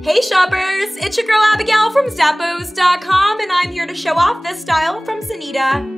Hey shoppers, it's your girl Abigail from Zappos.com and I'm here to show off this style from Sanita.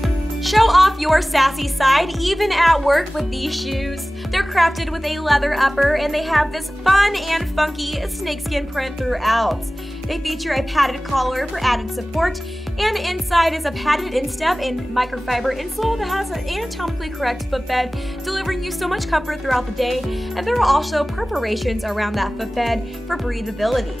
Show off your sassy side even at work with these shoes. They're crafted with a leather upper and they have this fun and funky snakeskin print throughout. They feature a padded collar for added support and inside is a padded instep and microfiber insole that has an anatomically correct footbed, delivering you so much comfort throughout the day. And there are also perforations around that footbed for breathability.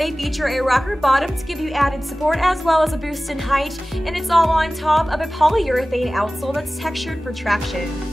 They feature a rocker bottom to give you added support as well as a boost in height, and it's all on top of a polyurethane outsole that's textured for traction.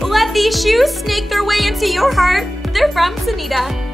Let these shoes snake their way into your heart. They're from Sanita.